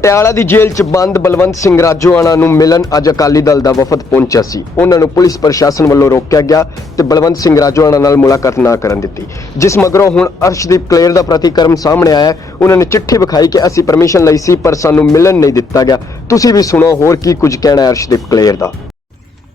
ਪਟਿਆਲਾ ਦੀ ਜੇਲ੍ਹ 'ਚ ਬੰਦ ਬਲਵੰਤ ਸਿੰਘ ਰਾਜੋਆਣਾ ਨੂੰ ਮਿਲਣ ਅੱਜ ਅਕਾਲੀ ਦਲ ਦਾ ਵਫਦ ਪਹੁੰਚਿਆ ਸੀ। ਉਹਨਾਂ ਨੂੰ ਪੁਲਿਸ ਪ੍ਰਸ਼ਾਸਨ ਵੱਲੋਂ ਰੋਕਿਆ ਗਿਆ ਤੇ ਬਲਵੰਤ ਸਿੰਘ ਰਾਜੋਆਣਾ ਨਾਲ ਮੁਲਾਕਾਤ ਨਾ ਕਰਨ ਦਿੱਤੀ। ਜਿਸ ਮਗਰੋਂ ਹੁਣ ਅਰਸ਼ਦੀਪ ਕਲੇਰ ਦਾ ਪ੍ਰਤੀਕਰਮ ਸਾਹਮਣੇ ਆਇਆ ਉਹਨਾਂ ਨੇ ਚਿੱਠੀ ਵਿਖਾਈ ਕਿ ਅਸੀਂ ਪਰਮਿਸ਼ਨ ਲਈ ਸੀ, ਪਰ ਸਾਨੂੰ ਮਿਲਣ ਨਹੀਂ ਦਿੱਤਾ ਗਿਆ। ਤੁਸੀਂ ਵੀ ਸੁਣੋ, ਹੋਰ ਕੀ ਕੁਝ ਕਹਿਣਾ ਹੈ ਅਰਸ਼ਦੀਪ ਕਲੇਰ ਦਾ?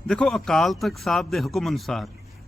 ਦੇਖੋ, ਅਕਾਲ ਤਖਤ ਸਾਹਿਬ ਦੇ ਹੁਕਮ ਅਨੁਸਾਰ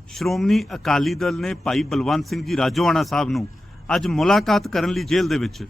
ਸ਼੍ਰੋਮਣੀ ਅਕਾਲੀ ਦਲ ਨੇ ਭਾਈ ਬਲਵੰਤ ਸਿੰਘ ਜੀ ਰਾਜੋਆਣਾ ਸਾਹਿਬ ਨੂੰ ਅੱਜ ਮੁਲਾਕਾਤ ਕਰਨ ਲਈ ਜੇਲ੍ਹ ਦੇ ਵਿੱਚ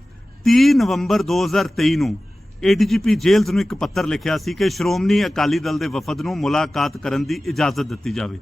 30 ਨਵੰਬਰ 2023 ਨੂੰ ਏਡੀਜੀਪੀ ਜੇਲਜ਼ ਨੂੰ ਇੱਕ ਪੱਤਰ ਲਿਖਿਆ ਸੀ ਕਿ ਸ਼੍ਰੋਮਣੀ ਅਕਾਲੀ ਦਲ ਦੇ ਵਫਦ ਨੂੰ ਮੁਲਾਕਾਤ ਕਰਨ ਦੀ ਇਜਾਜ਼ਤ ਦਿੱਤੀ ਜਾਵੇ।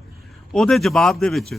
ਉਹਦੇ ਜਵਾਬ ਦੇ ਵਿੱਚ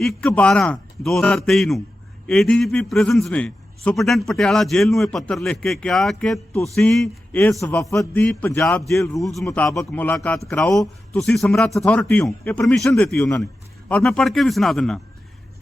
1/12 2023 ਨੂੰ ਏਡੀਜੀਪੀ ਪ੍ਰਿਜ਼ਨਸ ਨੇ ਸੁਪਰਡੈਂਟ ਪਟਿਆਲਾ ਜੇਲ੍ਹ ਨੂੰ ਇਹ ਪੱਤਰ ਲਿਖ ਕੇ ਕਿਹਾ ਕਿ ਤੁਸੀਂ ਇਸ ਵਫਦ ਦੀ ਪੰਜਾਬ ਜੇਲ੍ਹ ਰੂਲਸ ਮੁਤਾਬਕ ਮੁਲਾਕਾਤ ਕਰਾਓ, ਤੁਸੀਂ ਸਮਰੱਥ ਅਥਾਰਟੀ ਹੋ। ਇਹ ਪਰਮਿਸ਼ਨ ਦਿੱਤੀ ਉਹਨਾਂ ਨੇ। ਔਰ ਮੈਂ ਪੜ੍ਹ ਕੇ ਵੀ ਸੁਣਾ ਦਿੰਨਾ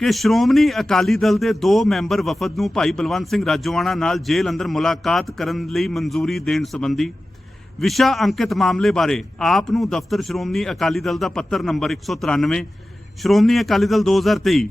ਕਿ ਸ਼੍ਰੋਮਣੀ ਅਕਾਲੀ ਦਲ ਦੇ ਦੋ ਮੈਂਬਰ ਵਫਦ ਨੂੰ ਭਾਈ ਬਲਵੰਤ ਸਿੰਘ ਰਾਜੋਆਣਾ ਨਾਲ ਜੇਲ੍ਹ ਅੰਦਰ ਮੁਲਾਕਾਤ ਕਰਨ ਲਈ ਮਨਜ਼ੂਰੀ ਦੇਣ ਸੰਬੰਧੀ ਵਿਸ਼ਾ ਅੰਕਿਤ ਮਾਮਲੇ ਬਾਰੇ ਆਪ ਨੂੰ ਦਫ਼ਤਰ ਸ਼੍ਰੋਮਣੀ ਅਕਾਲੀ ਦਲ ਦਾ ਪੱਤਰ ਨੰਬਰ 193 ਸ਼੍ਰੋਮਣੀ ਅਕਾਲੀ ਦਲ 2023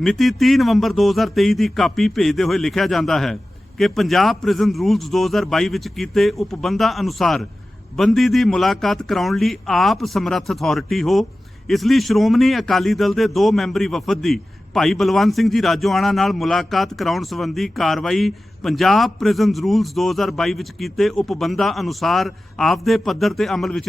ਮਿਤੀ 30 ਨਵੰਬਰ 2023 ਦੀ ਕਾਪੀ ਭੇਜਦੇ ਹੋਏ ਲਿਖਿਆ ਜਾਂਦਾ ਹੈ ਕਿ ਪੰਜਾਬ ਪ੍ਰਿਜ਼ਨ ਰੂਲਸ 2022 ਵਿੱਚ ਕੀਤੇ ਉਪਬੰਧਾਂ ਅਨੁਸਾਰ ਬੰਦੀ ਦੀ ਮੁਲਾਕਾਤ ਕਰਾਉਣ ਲਈ ਆਪ ਸਮਰੱਥ ਅਥਾਰਟੀ ਹੋ, ਇਸ ਲਈ ਸ਼੍ਰੋਮਣੀ ਅਕਾਲੀ ਦਲ ਦੇ ਦੋ ਮੈਂਬਰੀ ਵਫਦ ਦੀ ਭਾਈ ਬਲਵੰਤ ਸਿੰਘ ਜੀ ਰਾਜੋਆਣਾ ਨਾਲ ਮੁਲਾਕਾਤ ਕਰਾਉਣ ਸੰਬੰਧੀ ਕਾਰਵਾਈ ਪੰਜਾਬ ਪ੍ਰਿਜ਼ਨਸ ਰੂਲਸ 2022 ਵਿੱਚ ਕੀਤੇ ਉਪਬੰਧਾਂ ਅਨੁਸਾਰ ਆਪਦੇ ਪੱਧਰ ਤੇ ਅਮਲ ਵਿੱਚ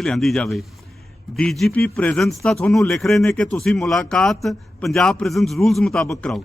ਲਿਆਂਦੀ ਜਾਵੇ। ਡੀਜੀਪੀ ਪ੍ਰੈਜ਼ੈਂਸ ਤਾਂ ਤੁਹਾਨੂੰ ਲਿਖ ਰਹੇ ਨੇ ਕਿ ਤੁਸੀਂ ਮੁਲਾਕਾਤ ਪੰਜਾਬ ਪ੍ਰਿਜ਼ਨਸ ਰੂਲਸ ਮੁਤਾਬਕ ਕਰਾਓ।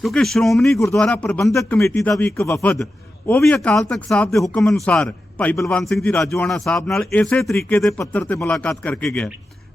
ਕਿਉਂਕਿ ਸ਼੍ਰੋਮਣੀ ਗੁਰਦੁਆਰਾ ਪ੍ਰਬੰਧਕ ਕਮੇਟੀ ਦਾ ਵੀ ਇੱਕ ਵਫਦ, ਉਹ ਵੀ ਅਕਾਲ ਤਖਤ ਸਾਹਿਬ ਦੇ ਹੁਕਮ ਅਨੁਸਾਰ ਭਾਈ ਬਲਵੰਤ ਸਿੰਘ ਜੀ ਰਾਜੋਆਣਾ ਸਾਹਿਬ ਨਾਲ ਇਸੇ ਤਰੀਕੇ ਦੇ ਪੱਤਰ ਤੇ ਮੁਲਾਕਾਤ ਕਰਕੇ ਗਿਆ।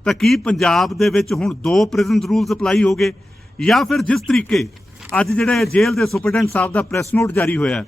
ਤਾਂ ਕੀ ਪੰਜਾਬ ਦੇ ਵਿੱਚ ਹੁਣ ਦੋ ਪ੍ਰਿਜ਼ਨਸ ਰੂਲਸ ਅਪਲਾਈ ਹੋ ਗਏ? ਜਾਂ ਫਿਰ ਜਿਸ ਤਰੀਕੇ ਅੱਜ ਜਿਹੜੇ ਜੇਲ੍ਹ ਦੇ ਸੁਪਰਡੈਂਟ ਸਾਹਿਬ ਦਾ ਪ੍ਰੈਸ ਨੋਟ ਜਾਰੀ ਹੋਇਆ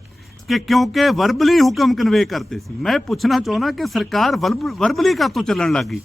ਕਿ ਕਿਉਂਕਿ ਵਰਬਲੀ ਹੁਕਮ ਕਨਵੇ ਕਰਤੇ ਸੀ। ਮੈਂ ਪੁੱਛਣਾ ਚਾਹੁੰਦਾ ਕਿ ਸਰਕਾਰ ਵਰਬਲੀ ਕਾਤੋਂ ਚੱਲਣ ਲੱਗੀ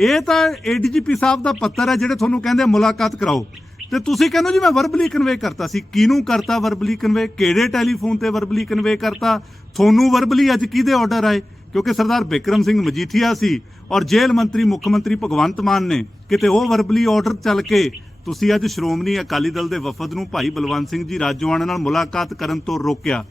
ਇਹ ਤਾਂ ਏਡੀਜੀਪੀ ਸਾਹਿਬ ਦਾ ਪੱਤਰ ਹੈ ਜਿਹੜੇ ਤੁਹਾਨੂੰ ਕਹਿੰਦੇ ਮੁਲਾਕਾਤ ਕਰਾਓ। ਤੇ ਤੁਸੀਂ ਕਹਿੰਦੇ ਹੋ ਜੀ, ਮੈਂ ਵਰਬਲੀ ਕਨਵੇ ਕਰਤਾ ਸੀ। ਕਿਹਨੂੰ ਕਰਤਾ ਵਰਬਲੀ ਕਨਵੇ ਕਿਹੜੇ ਟੈਲੀਫੋਨ ਤੇ ਵਰਬਲੀ ਕਨਵੇ ਕਰਤਾ? ਤੁਹਾਨੂੰ ਵਰਬਲੀ ਅੱਜ ਕਿਹਦੇ ਆਰਡਰ ਆਏ? ਕਿਉਂਕਿ ਸਰਦਾਰ ਬਿਕਰਮ ਸਿੰਘ ਮਜੀਠੀਆ ਸੀ ਔਰ ਜੇਲ੍ਹ ਮੰਤਰੀ ਮੁੱਖ ਮੰਤਰੀ ਭਗਵੰਤ ਮਾਨ ਨੇ ਕਿਤੇ ਉਹ ਵਰਬਲੀ ਆਰਡਰ ਚੱਲ ਕੇ ਤੁਸੀਂ ਅੱਜ ਸ਼੍ਰੋਮਣੀ ਅਕਾਲੀ ਦਲ ਦੇ ਵਫਦ ਨੂੰ ਭਾਈ ਬਲਵੰਤ ਸਿੰਘ ਜੀ ਰਾਜੋਆਣਾ ਨਾਲ ਮੁਲਾਕਾਤ ਕਰਨ ਤੋਂ ਰੋਕਿਆ।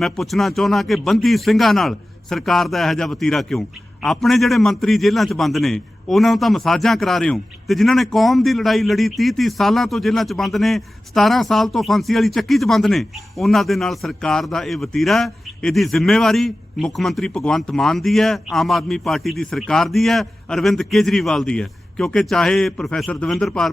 ਮੈਂ ਪੁੱਛਣਾ ਚਾਹੁੰਦਾ ਕਿ ਬੰਦੀ ਸਿੰਘਾਂ ਨਾਲ ਸਰਕਾਰ ਦਾ ਇਹੋ ਜਿਹਾ ਵਤੀਰਾ ਕਿਉਂ? ਆਪਣੇ ਜਿਹੜੇ ਮੰਤਰੀ ਜੇਲ੍ਹਾਂ 'ਚ ਬੰਦ ਨੇ, ਉਹਨਾਂ ਨੂੰ ਤਾਂ ਮਸਾਜਾਂ ਕਰਾ ਰਹੇ ਹੋ ਤੇ ਜਿਨ੍ਹਾਂ ਨੇ ਕੌਮ ਦੀ ਲੜਾਈ ਲੜੀ 30 30 ਸਾਲਾਂ ਤੋਂ ਜੇਲ੍ਹਾਂ 'ਚ ਬੰਦ ਨੇ 17 ਸਾਲ ਤੋਂ ਫਾਂਸੀ ਵਾਲੀ ਚੱਕੀ 'ਚ ਬੰਦ ਨੇ, ਉਹਨਾਂ ਦੇ ਨਾਲ ਸਰਕਾਰ ਦਾ ਇਹ ਵਤੀਰਾ ਹੈ, ਇਹਦੀ ਜ਼ਿੰਮੇਵਾਰੀ ਮੁੱਖ ਮੰਤਰੀ ਭਗਵੰਤ ਮਾਨ ਦੀ ਹੈ, ਆਮ ਆਦਮੀ ਪਾਰਟੀ ਦੀ ਸਰਕਾਰ ਦੀ ਹੈ, ਅਰਵਿੰਦ ਕੇਜਰੀਵਾਲ ਦੀ ਹੈ। ਕਿਉਂਕਿ ਚਾਹੇ ਪ੍ਰੋਫੈਸਰ ਦਵਿੰਦਰਪਾਲ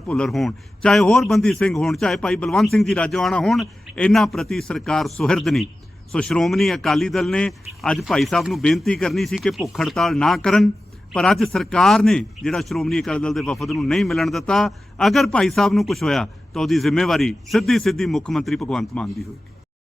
ਭੁੱਲਰ ਹੋਣ, ਚਾਹੇ ਹੋਰ ਬੰਦੀ ਸਿੰਘ ਹੋਣ, ਚਾਹੇ ਭਾਈ ਬਲਵੰਤ ਸਿੰਘ ਜੀ ਰਾਜੋਆਣਾ ਹੋਣ, ਇਹਨਾਂ ਪ੍ਰਤੀ ਸਰਕਾਰ ਸੁਹਿਰਦ ਨਹੀਂ। ਸੋ ਸ਼੍ਰੋਮਣੀ ਅਕਾਲੀ ਦਲ ਨੇ ਅੱਜ ਭਾਈ ਸਾਹਿਬ ਨੂੰ ਬੇਨਤੀ ਕਰਨੀ ਸੀ ਕਿ ਭੁੱਖ ਹੜਤਾਲ ਨਾ ਕਰਨ, ਪਰ ਅੱਜ ਸਰਕਾਰ ਨੇ ਜਿਹੜਾ ਸ਼੍ਰੋਮਣੀ ਅਕਾਲੀ ਦਲ ਦੇ ਵਫਦ ਨੂੰ ਨਹੀਂ ਮਿਲਣ ਦਿੱਤਾ, ਅਗਰ ਭਾਈ ਸਾਹਿਬ ਨੂੰ ਕੁਝ ਹੋਇਆ ਤਾਂ ਉਹਦੀ ਜ਼ਿੰਮੇਵਾਰੀ ਸਿੱਧੀ ਸਿੱਧੀ ਮੁੱਖ ਮੰਤਰੀ ਭਗਵੰਤ ਮਾਨ ਦੀ ਹੋਏਗੀ।